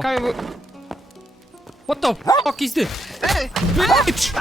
Było? Kamień był... What the fuck is this? Ej! Bitch!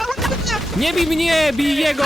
Nie bij mnie, bij jego!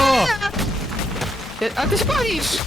Ja- A ty się palisz!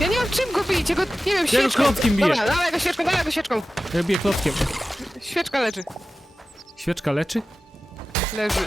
Ja nie mam czym go bić, ja go, nie wiem, Ja go świeczką. klockiem biję. Dobra, dawaj go świeczką, dawaj go świeczką. Ja biję klockiem. Świeczka leży. Świeczka leczy? Leży.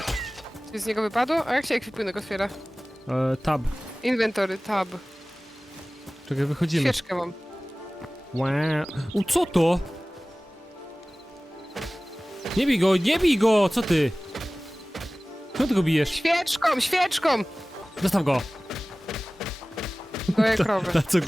Coś z niego wypadło? A jak się ekwipunek otwiera? E, tab. Inwentory, tab. Czekaj, wychodzimy. Świeczkę mam. Wow. U, co to? Nie bij go, nie bij go! Co ty? Czemu ty go bijesz? Świeczką, świeczką! Zostaw go! Goję krowę. Na co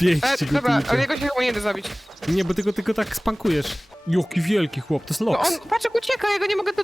pięści E, go dobra, ale jego się chyba nie da zabić. Nie, bo ty go tylko tak spankujesz. Joki wielki chłop, to jest No on, patrz jak ucieka, ja go nie mogę do...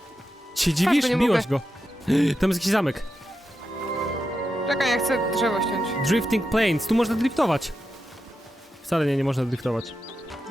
Cię dziwisz? Nie go. Tam jest jakiś zamek. Czekaj, ja chcę drzewo ściąć. Drifting Plains, tu można driftować. Wcale nie, nie można driftować.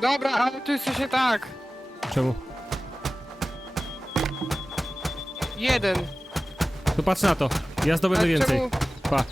Dobra, ale tu jest coś nie tak. Czemu? Jeden. To patrz na to. Ja zdobędę Ale więcej. czemu- Pa.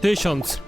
Tysiąc.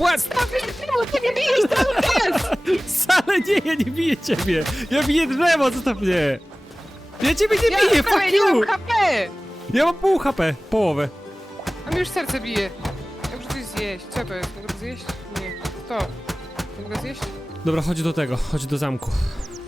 What? Czemu ty mnie bijesz? Wcale nie, ja nie biję ciebie. Ja biję drzewo, zostaw mnie. Ja ciebie nie Ja biję, prawie fuck nie mam you. HP! Ja mam pół HP, połowę. A mi już serce bije. Ja muszę coś zjeść. Co to jest? Mogę to zjeść? Nie. To. Mogę zjeść? Dobra, chodź do tego, chodź do zamku.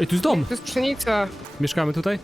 Ej, tu jest dom. To jest pszenica. Mieszkamy tutaj?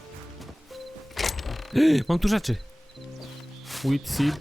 Mam tu rzeczy. Wheat seed.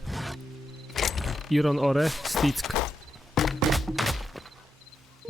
Iron ore. Stick.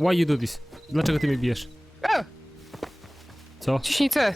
Why you do this? Dlaczego ty mnie bijesz? A! Co? Ciśnij C.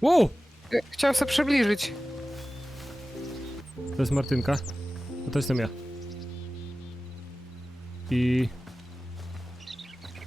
Wow! Chciałem sobie przybliżyć. To jest Martynka. A to jestem ja. I...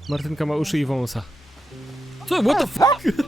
Martynka ma uszy i wąsa. Co? What the fuck?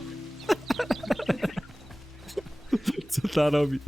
Co ta robi?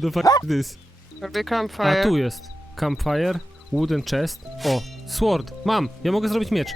The fuck is this? Robię A campfire. tu jest. Campfire, wooden chest. O, sword. Mam. Ja mogę zrobić miecz.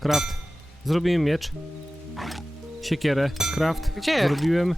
Craft. Zrobiłem miecz. Siekierę. Craft. Gdzie? Zrobiłem.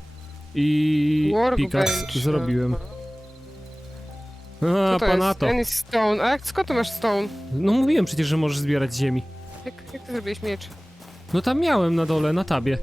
I pickaxe Workbench. Zrobiłem. Co A, to jest? Any stone. A jak, skąd ty masz stone? No mówiłem przecież, że możesz zbierać ziemi. Jak, jak ty zrobiłeś miecz? No tam miałem na dole, na tabie.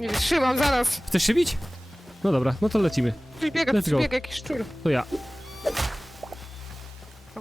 Nie wytrzymam, zaraz. Chcesz się bić? No dobra, no to lecimy. Coś biega, Let's coś go. biega, jakiś szczur. To ja.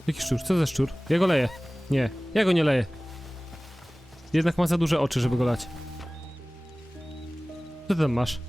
Jaki szczur? Co za szczur? Ja go leję. Nie, ja go nie leję. Jednak ma za duże oczy, żeby go lać. Co ty tam masz?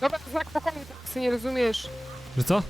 Dobra, znak pokoju, ty nie rozumiesz. Że co?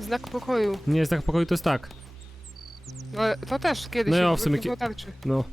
Znak pokoju. Nie tak pokoju, to jest tak. No, ale to też kiedyś. No ja w sumie było tarczy. No.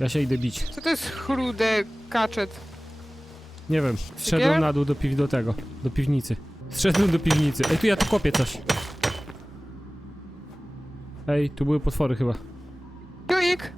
Ja się idę bić. Co to jest chrude kaczet? Nie wiem. Zszedłem na dół do piw do tego. Do piwnicy. Zszedłem do piwnicy. Ej, tu ja tu kopię coś. Ej, tu były potwory chyba. Królik!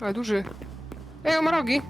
Ale duży. Ej, on ma rogi.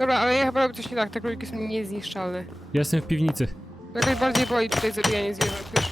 Dobra, ale ja chyba robię coś nie tak. Te króliki są niezniszczalne. Ja jestem w piwnicy. Jakoś bardziej boli tutaj zabijanie zwierząt, wiesz?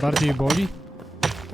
Bardziej boli?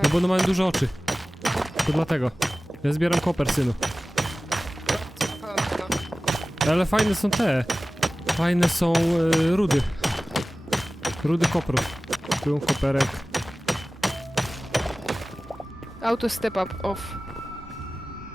No bo one mają duże oczy. To dlatego. Ja zbieram koper, synu. Ale fajne są te. Fajne są e, rudy. Rudy kopru. Tu koperek. Auto step up off.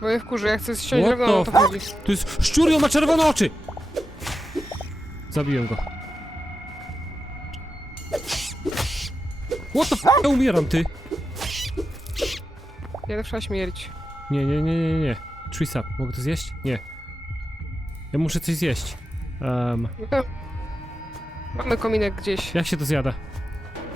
Bo je wkurzę, ja chcę ściąć What drewno, o the to chodzi. Tu jest szczur i on ma czerwone oczy! Zabiłem go. What the f***? Ja umieram, ty! Ja zawsze śmierć. Nie, nie, nie, nie, nie. Trees up. Mogę to zjeść? Nie. Ja muszę coś zjeść. Um, No to... Mamy kominek gdzieś. jak się to zjada?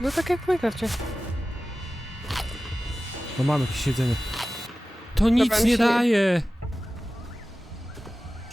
No tak jak w Minecrafcie. No mam jakieś jedzenie. To nic nie się- daje!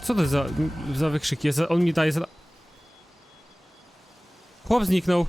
Co to za, za wykrzyki? Za- On mi daje za... Chłop zniknął.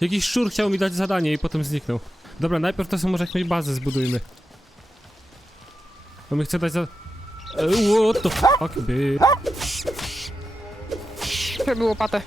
Jakiś szczur chciał mi dać zadanie i potem zniknął. Dobra, najpierw to są może jakąś bazę zbudujmy. Bo mi chce dać za... E, What the fuck, bitch? Trzeba łopatę.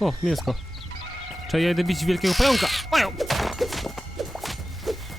O, mięsko. Trzeba ja idę bić wielkiego pająka. Pająk!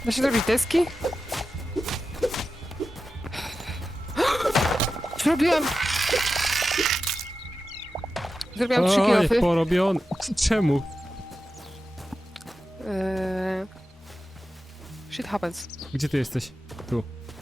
Da się zrobić deski? Zrobiłam... Zrobiłam trzy Oj, kilofy. porobiony. Czemu? Eee... Shit happens. Gdzie ty jesteś?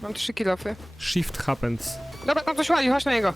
Mam trzy kilofy. Shift happens. Dobra, tam coś ładzi, chodź na niego.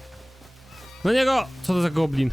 Na niego! Co to za goblin?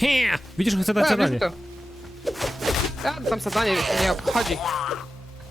He! Widzisz, chcę dać zadanie. A, tam zadanie nie obchodzi.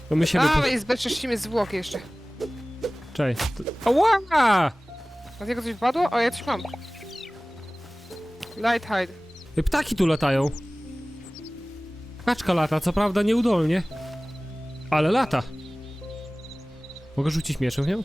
No my tu... Dawaj, zbeczyszcimy zwłoki jeszcze. Czekaj. To- Ała! A z niego coś wpadło? O, ja coś mam. Light hide. Ej, Ptaki tu latają. Kaczka lata, co prawda nieudolnie. Ale lata. Mogę rzucić mieczem w nią?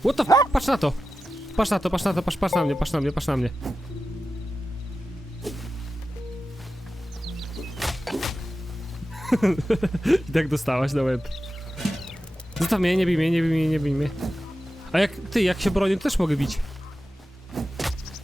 What the f... Patrz na to! Patrz na to, patrz na to, patrz, patrz na mnie, patrz na mnie, patrz na mnie. I tak dostałaś na łeb. Zostaw mnie, nie bij mnie, nie bij mnie, nie bij mnie. A jak ty, jak się bronię, to też mogę bić.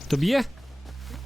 To bije?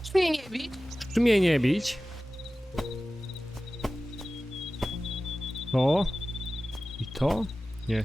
Czy mnie nie bić? Czy mnie nie bić? To. I to? Nie.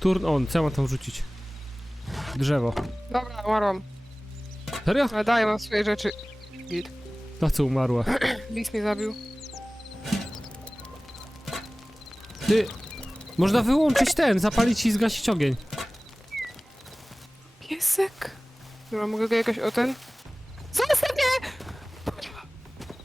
Turn on, co ja mam tam rzucić? Drzewo. Dobra, umarłam. Serio? Ale daję, mam swoje rzeczy. Git. Ta co umarła. Lis mnie zabił. Ty. Można wyłączyć ten, zapalić i zgasić ogień. Piesek? Dobra, mogę go jakoś o ten... Zostaw mnie!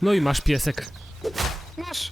No i masz piesek. Masz!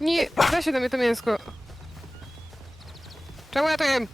Nie, da się do mnie to mięsko. Czemu ja to jem?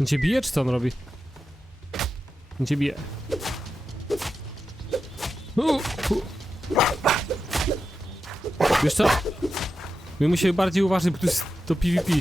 On cię bije, czy co on robi? On cię bije. U, u. Wiesz co? My musimy bardziej uważać, bo to jest to PvP.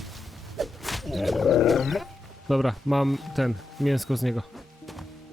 Dobra, mam ten, mięsko z niego.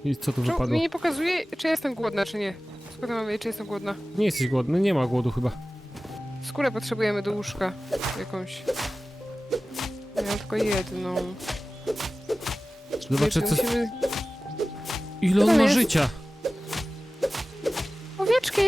I co tu Czemu wypadło? mi nie pokazuje, czy jestem głodna, czy nie? Skąd ja mam wiedzieć, czy jestem głodna? Nie jesteś głodny, nie ma głodu chyba. Skórę potrzebujemy do łóżka. Jakąś. Ja mam tylko jedną. Zobaczę co... Musimy... Ile on ma jest? życia. Owieczki!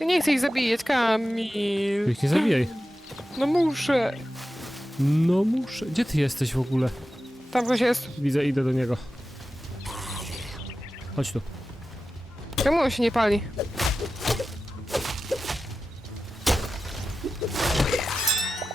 Ja nie chcę ich zabijać, Kamil. Ich nie zabijaj. No muszę. No muszę. Gdzie ty jesteś w ogóle? Tam ktoś jest. Widzę, idę do niego. Chodź tu. Czemu on się nie pali?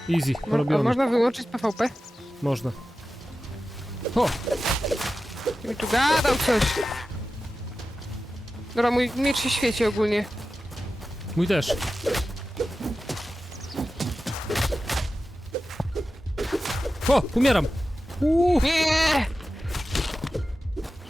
Easy, Mo- porobiony. można wyłączyć PvP? Można. O! I mi tu gadał coś. Dobra, mój miecz się świeci ogólnie. Mój też. O! Umieram! Uuu. Nie!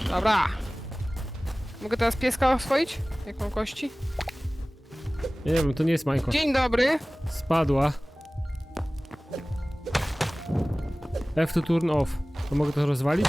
Dobra. Mogę teraz pieska oswoić? Jak mam kości? Nie wiem, to nie jest Majko. Dzień dobry. Spadła. F to turn off. To mogę to rozwalić?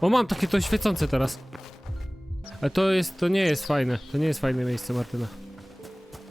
O, mam takie to świecące teraz. Ale to jest, to nie jest fajne. To nie jest fajne miejsce, Martyna.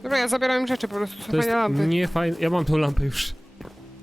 Dobra, ja zabieram im rzeczy po prostu. Są To jest fajne lampy. nie fajne. Ja mam tą lampę już.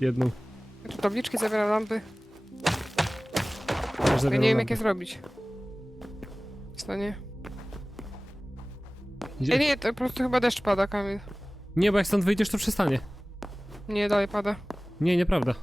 Jedną. Tabliczki zabieram lampy. Też Ja nie wiem jak je zrobić. Stanie. Gdzie- Ej, nie, to po prostu chyba deszcz pada, Kamil. Nie, bo jak stąd wyjdziesz, to przestanie. Nie, dalej pada. Nie, nieprawda.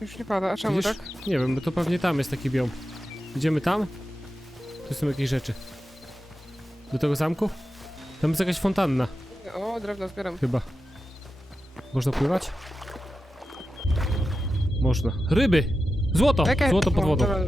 Już nie pada, a czemu Widzisz? tak? Nie wiem, bo to pewnie tam jest taki biom. Idziemy tam? Tu są jakieś rzeczy. Do tego zamku? Tam jest jakaś fontanna, O, drewno zbieram. chyba. Można pływać? Można. Ryby! Złoto! Jakie- Złoto pod o, wodą. dobra.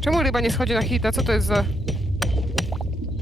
Czemu ryba nie schodzi na hita? Co to jest za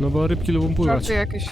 No bo rybki lubią pływać. żarty jakieś?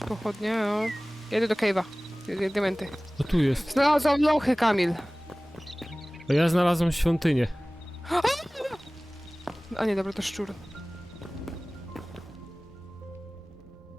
Z pochodnia, o. Jedę do cave'a. Di- Diamenty. No tu jest. Znalazłam lochy, Kamil. A ja znalazłem świątynię. A nie, dobra, to szczur.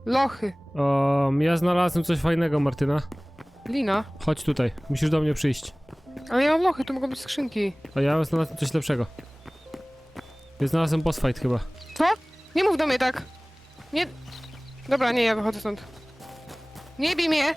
Lochy. Um, ja znalazłem coś fajnego, Martyna. Lina. Chodź tutaj, musisz do mnie przyjść. Ale ja mam lochy, tu mogą być skrzynki. A ja znalazłem coś lepszego. Ja znalazłem boss fight chyba. Co? Nie mów do mnie tak. Nie... Dobra, nie, ja wychodzę stąd. Nie bij mnie!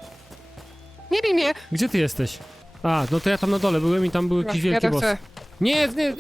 Nie bij mnie! Gdzie ty jesteś? A, no to ja tam na dole byłem i tam był jakiś ja wielki to boss. chcę. Nie, nie.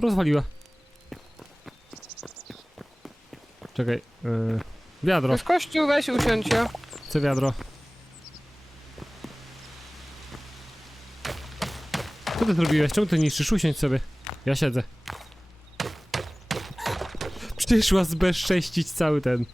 Rozwaliła. Czekaj. Yy, To wiadro. jest kościół, weź usiądź, ja. Chcę wiadro. Co ty zrobiłeś? Czemu ty niszczysz? Usiądź sobie. Ja siedzę. Przyszła zbezcześcić cały ten.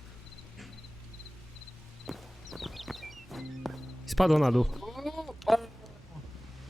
Spadło na dół.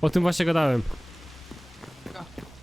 O tym właśnie gadałem.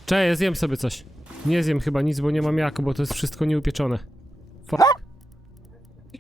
Cześć, zjem sobie coś. Nie zjem chyba nic, bo nie mam jak, bo to jest wszystko nieupieczone. Fuck.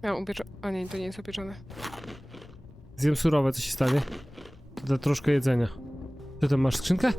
Miałam upieczone. A nie, to nie jest upieczone. Zjem surowe, co się stanie? To da troszkę jedzenia. Ty tam masz skrzynkę?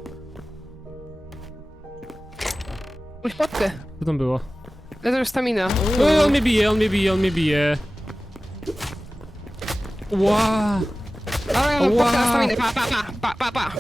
Uś potkę. Co tam było? Lezer stamina. Ej, on mnie bije, on mnie bije, on mnie bije. Ła! Ale ja mam potkę na staminę. Pa, pa, pa, pa, pa, pa.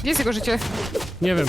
Gdzie jest jego życie? Nie wiem.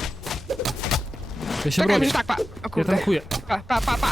Ja się Czekaj, bronię. że tak, pa. O Ja kurde. tankuję. Pa, pa, pa, pa.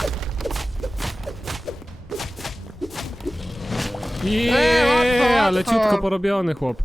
Jeee, łatwo, ale łatwo. ciutko porobiony chłop.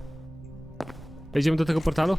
Idziemy do tego portalu?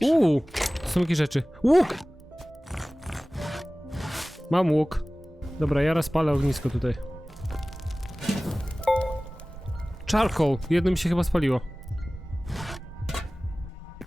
Uuu, to są jakieś rzeczy. Łuk! Mam łuk. Dobra, ja rozpalę ognisko tutaj. Charcoal. Jedno mi się chyba spaliło.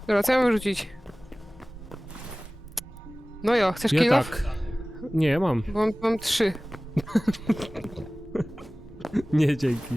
Dobra, co ja mam wyrzucić? No jo, chcesz Ja kill off? tak. Nie, mam. Bo mam, mam trzy. Nie, dzięki.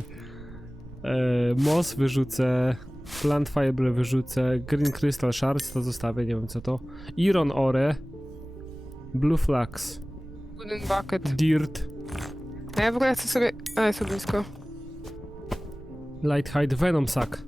E, moss wyrzucę. Plant fiber wyrzucę. Green crystal shards to zostawię, nie wiem co to. Iron ore. Blue flax. Wooden bucket. Dirt. A ja w ogóle chcę sobie... A, jest ognisko. Light hide venom sack.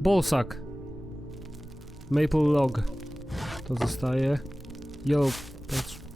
Ball sack. Maple log. To zostaje. Yellow...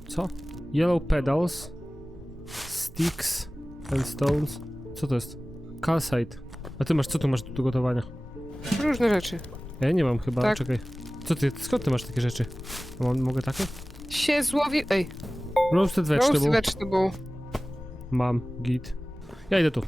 Co? Yellow pedals. Sticks and stones. Co to jest? Calcite. A ty masz, co tu masz do gotowania? Różne rzeczy. Ja nie mam chyba, Tak. czekaj. Co ty, skąd ty masz takie rzeczy? A mam, mogę takie? Się złowi... Ej, Roasted roast vegetable. vegetable. Mam, git. Ja idę tu.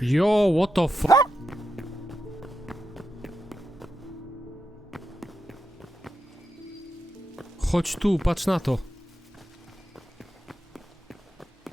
Yo, what the fuck? Chodź tu, patrz na to.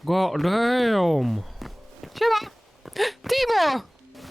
Go, damn! Siema! Timo!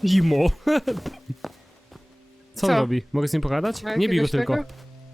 Imo! Co on Co? robi? Mogę z nim pogadać? Ma Nie bij go jakiegoś tylko. tego?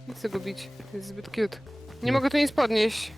Nie chcę go bić. Jest zbyt cute. Nie mogę tu nic podnieść.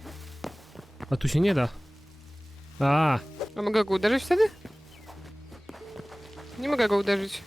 A tu się nie da. A, A mogę go uderzyć wtedy? Nie mogę go uderzyć.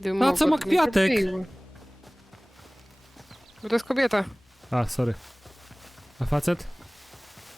Gdybym A co mogła, ma to kwiatek? Bo to jest kobieta. A, sorry. A facet?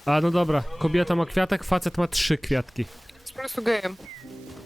A, no dobra. Kobieta ma kwiatek, facet ma trzy kwiatki. Jest po prostu gejem.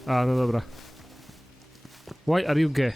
A, no dobra. Why are you gay?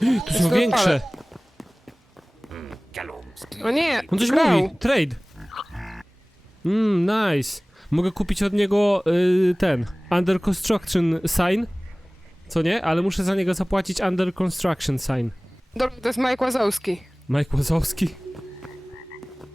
Tu są większe! O nie! On coś grał. mówi! Trade! Mmm, nice. Mogę kupić od niego y, ten Under Construction Sign. Co nie? Ale muszę za niego zapłacić Under Construction Sign. Dobra, to jest Mike Łazowski. Mike Łazowski.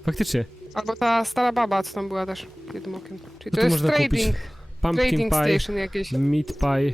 Faktycznie. Albo ta stara baba, co tam była też jednym okiem. Czyli Co to tu jest trading, Pumpkin trading Pie. station jakieś. Meat pie.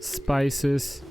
Spices.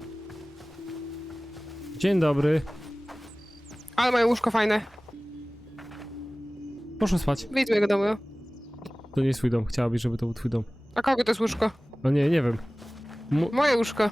Dzień dobry. Ale moje łóżko fajne. Proszę spać. Wyjdź z mojego domu. To nie jest twój dom. Chciałabyś, żeby to był twój dom. A kogo to jest łóżko? No nie, nie wiem. Mu Moje łóżko.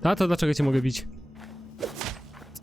Tato, dlaczego cię mogę bić?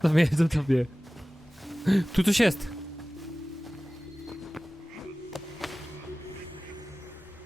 To mnie, to tobie. Tu coś jest.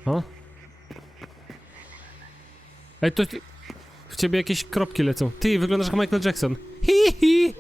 O? Ej, to... W ciebie jakieś kropki lecą. Ty, wyglądasz jak Michael Jackson. Hi, hi.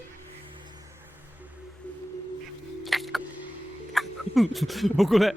W ogóle...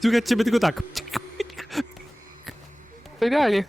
Słychać ciebie tylko tak. To idealnie.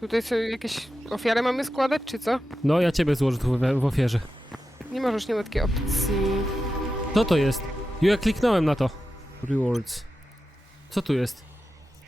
Tutaj sobie jakieś ofiary mamy składać, czy co? No, ja ciebie złożę tu w, w ofierze. Nie możesz, nie ma takiej opcji. Co to jest? Ja kliknąłem na to. Rewards. Co tu jest?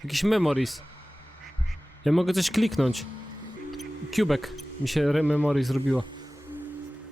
Jakiś memories. Ja mogę coś kliknąć. Kubek. Mi się re- memory zrobiło.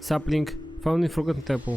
Sapling. Found in Forgotten Temple.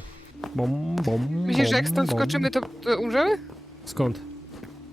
Bom, bom, Myślisz, że jak bom, stąd bom. skoczymy, to, to umrzemy? Skąd?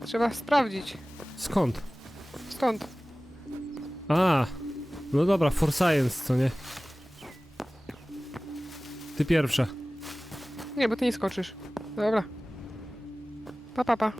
Trzeba sprawdzić. Skąd? Stąd. A, no dobra, for science, co nie? Ty pierwsza. Nie, bo ty nie skoczysz. Dobra. Pa, pa, pa.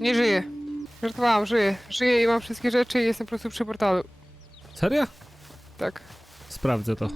Nie żyję. Żartowałam, żyję. Żyję i mam wszystkie rzeczy i jestem po prostu przy portalu. Serio? Tak. Sprawdzę to.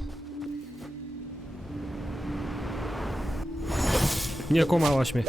Nie kłamałaś mnie.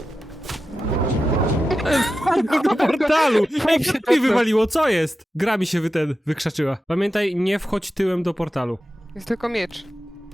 Do portalu! Ej, się jak mi to- wywaliło, co jest? Gra mi się wy ten wykrzaczyła. Pamiętaj, nie wchodź tyłem do portalu. Jest tylko miecz.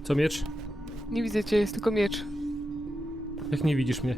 Co miecz? Nie widzę cię, jest tylko miecz. Jak nie widzisz mnie?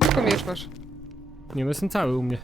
Tylko miecz masz. Nie, no jestem cały u mnie.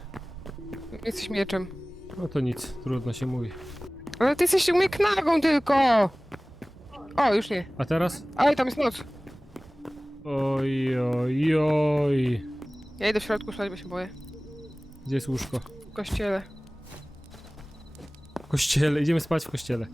Jesteś mieczem. No to nic, trudno się mówi. Ale ty jesteś u mnie knagą tylko! O, już nie. A teraz? Ale tam jest noc. Oj, oj, oj. Ja idę w środku spać, bo się boję. Gdzie jest łóżko? W kościele. W kościele, idziemy spać w kościele.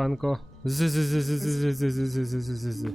Spanko. Z, z, z, z, z, z, z, z, z, z, z, z.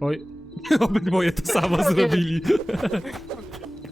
Oj. Obydwoje to samo zrobili.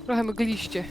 Trochę mgliście.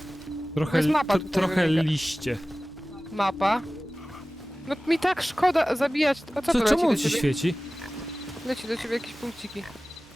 Trochę, jest mapa tro- tutaj trochę wybiega. liście. Mapa. No mi tak szkoda zabijać. A co, Co, to czemu leci on do ci ciebie? świeci? Leci do ciebie jakieś punkciki.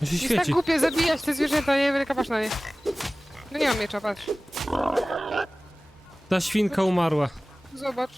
On się Jest tak świeci. głupie zabijać te zwierzęta, nie będę kapasz na nie. No nie mam miecza, patrz. Ta świnka umarła. Zobacz.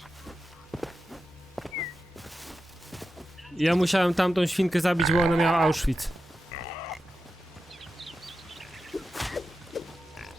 Ja musiałem tamtą świnkę zabić, bo ona miała Auschwitz.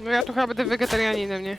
No ja tu chyba będę wegetarianinem, nie?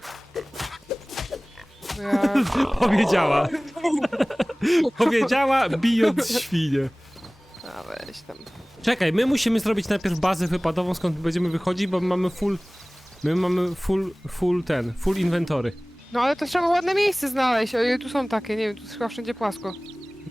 Ja... Powiedziała. Powiedziała, bijąc świnię. A weź tam. Czekaj, my musimy zrobić najpierw bazę wypadową, skąd będziemy wychodzić, bo my mamy full... My mamy full, full ten, full inwentory. No ale to trzeba ładne miejsce znaleźć, o ile tu są takie, nie wiem, tu chyba wszędzie płasko.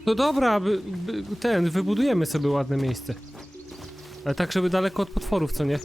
No dobra, by, by, ten, wybudujemy sobie ładne miejsce. Ale tak, żeby daleko od potworów, co nie?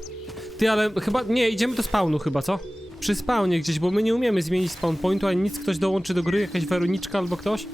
Ty, ale chyba, nie, idziemy do spawnu chyba, co? Przy spawnie gdzieś, bo my nie umiemy zmienić spawn pointu, ani nic, ktoś dołączy do gry, jakaś Weroniczka albo ktoś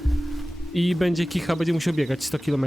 i będzie kicha, będzie musiał biegać 100 km.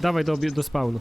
Dawaj do, do spawnu.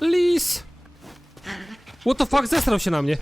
Lis! What the fuck, zestrał się na mnie.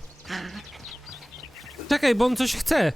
Czekaj, bo on coś chce.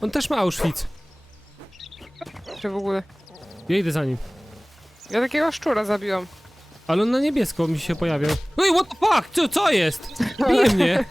On też ma Auschwitz. Czy w ogóle. Ja idę za nim. Ja takiego szczura zabiłam. Ale on na niebiesko mi się pojawiał. Ej, what the fuck? Co, co jest? Bije mnie.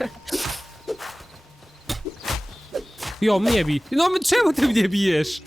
Jo, mnie bi. No my- czemu ty mnie bijesz?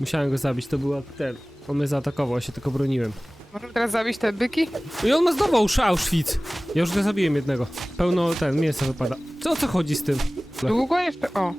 Musiałem go zabić, to była ten. On mnie zaatakował, ja się tylko broniłem. Możemy teraz zabić te byki? I on ma znowu Ausch- Auschwitz. Ja już go zabiłem jednego. Pełno ten, mięsa wypada. Co o co chodzi z tym? Długo jeszcze? O.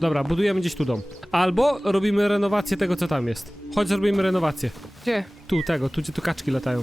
Dobra, budujemy gdzieś tu dom. Albo robimy renowację tego, co tam jest. Chodź, zrobimy renowację. Gdzie? Tu, tego, tu gdzie tu kaczki latają.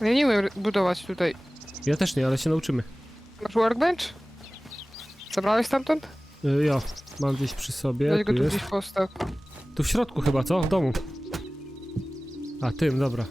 Ja nie umiem budować tutaj. Ja też nie, ale się nauczymy. Masz workbench? Zabrałeś stamtąd? Y, jo, mam gdzieś przy sobie, Weź go tu tu jest. gdzieś postaw. Tu w środku chyba, co? W domu. A, tym, dobra.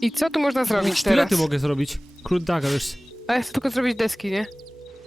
I co tu można zrobić teraz? Sztylety mogę zrobić. Krót daggers. A ja chcę tylko zrobić deski, nie?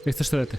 Nie chcę sztylety.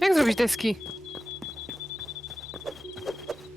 Jak zrobić deski?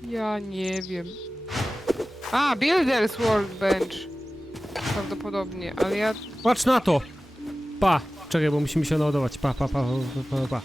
Ja nie wiem. A, Builder's Workbench. Prawdopodobnie, ale ja... Patrz na to! Pa! Czekaj, bo musimy się naładować. Pa, pa, pa, pa, pa, pa.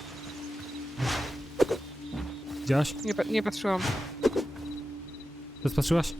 Widziałaś? Nie, pa- nie patrzyłam. To spatrzyłaś?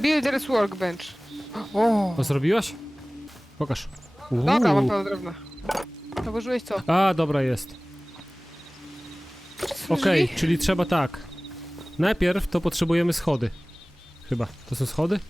Builder's Workbench. O, To zrobiłaś? Pokaż. Dobra, mam Uuu. pełno drewna. Założyłeś co? A, dobra jest. Okej, drzwi? czyli trzeba tak. Najpierw to potrzebujemy schody. Chyba. To są schody?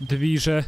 Dwiże.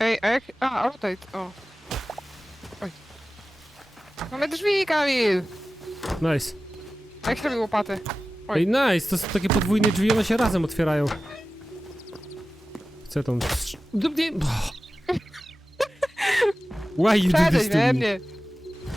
Ej, a jak... A, rotate, o. Oj. Mamy drzwi, Kamil! Nice. A jak się robi łopatę? Oj. Ej, nice, to są takie podwójne drzwi, one się razem otwierają. Chcę tą... Do mnie... Why you do Przedeś this to we me? mnie!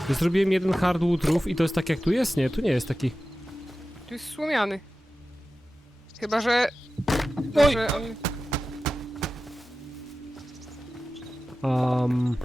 Ja zrobiłem jeden hardwood roof i to jest tak jak tu jest? Nie, tu nie jest taki. Tu jest słomiany. Chyba, że... Chyba, Oj. że on... Um...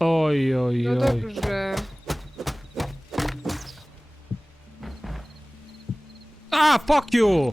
Oj, oj, No oj. dobrze. A, fuck you!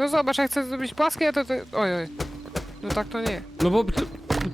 No zobacz, jak chcę zrobić płaskie, to ty... Oj, oj. No tak to nie. No bo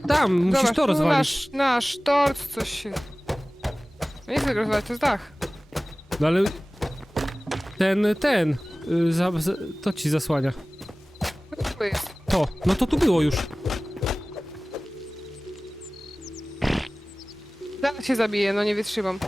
tam, musisz Zobacz, to tu rozwalić. Nasz, nasz tort, coś się... No nie chcę go rozwalić, to jest dach. No ale ten, ten, y, za, za, to ci zasłania. No to jest. To, no to tu było już. Zaraz się zabiję, no nie wytrzymam.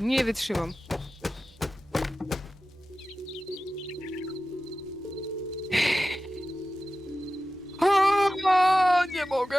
Nie wytrzymam. Nie mogę!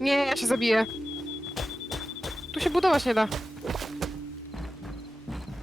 Nie, ja się zabiję. Tu się budować nie da.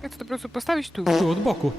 Ja chcę to po prostu postawić tu. Tu, od boku.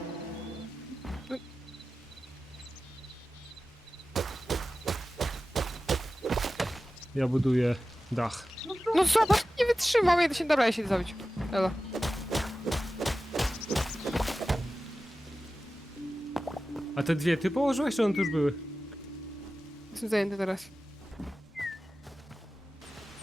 Ja buduję dach. No zobacz, nie wytrzymam, ja się... Dobra, ja się idę zabić. Elo. A te dwie ty położyłeś, czy one tu już były? Jestem zajęty teraz.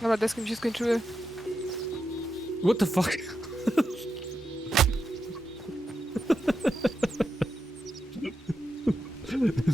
Dobra, deski mi się skończyły. What the fuck?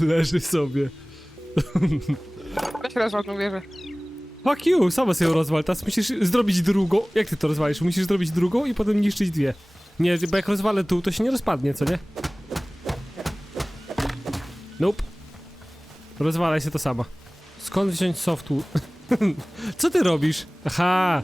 Leży sobie. Weź rozwal tą wieżę. Fuck you, sama sobie ją rozwal. Teraz musisz zrobić drugą. Jak ty to rozwalisz? Musisz zrobić drugą i potem niszczyć dwie. Nie, bo jak rozwalę tu, to się nie rozpadnie, co nie? Nope. Rozwalaj się to sama. Skąd wziąć software? co ty robisz? Aha!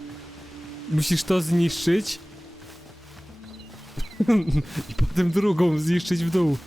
Musisz to zniszczyć. I potem drugą zniszczyć w dół.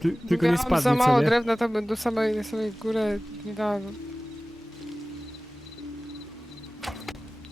Ty, tylko nie spadnie, za co mało nie? drewna, to by do samej, samej górę nie dałem.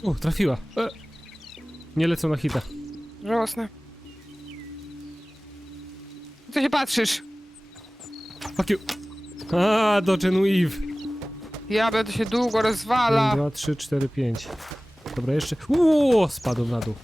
O, trafiła. E. Nie lecą na hita. Żałosne. Co się patrzysz? Fuck you. A, do Genuive. Ja będę się długo 1, rozwala. 2, 3, 4, 5. Dobra, jeszcze. Uuu, spadł na dół.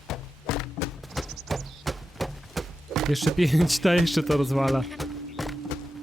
Jeszcze 5, ta jeszcze to rozwala.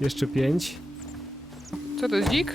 Jeszcze 5. Co to jest dzik?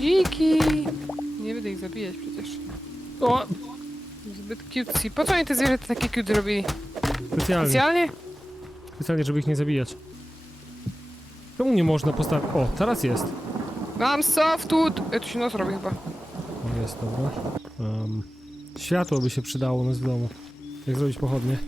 Dziki. Nie będę ich zabijać przecież. O! Zbyt cutesy. Po co oni te zwierzęta takie cute robili? Specjalnie. Specjalnie? Specjalnie, żeby ich nie zabijać. Czemu nie można postawić? O, teraz jest. Mam softwood! E, tu się nos robi chyba. O, jest, dobra. Um, światło by się przydało u nas w domu. Jak zrobić pochodnie?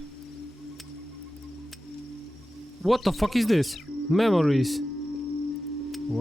What the fuck is this? Memories.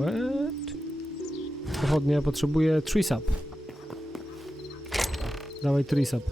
What? Pochodnia potrzebuje trisap. Dawaj trisap.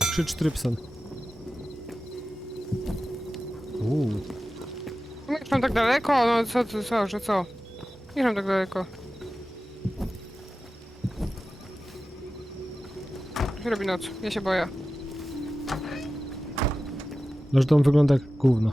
Krzycz Trypson. Uuu. Mieszkam tak daleko, no co, co, co, że co? Mieszkam tak daleko. Się robi noc, ja się boję. Dom wygląda jak gówno.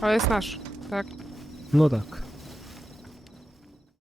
Ale jest nasz, tak? No tak.